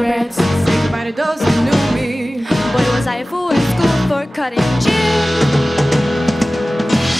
regrets. Say goodbye those who knew me. Boy, was I a fool in school for cutting gym.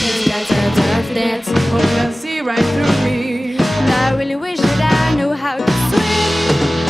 These guys are darkness. Hope you can see right through me. And I really wish that I knew how to swim.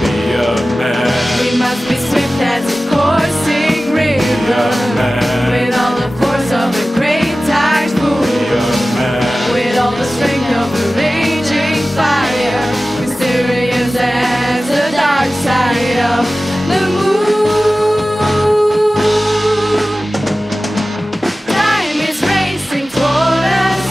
Be a man. We must be swift as a coursing river. Man.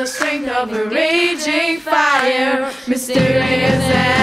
the strength of a raging fire, mysterious and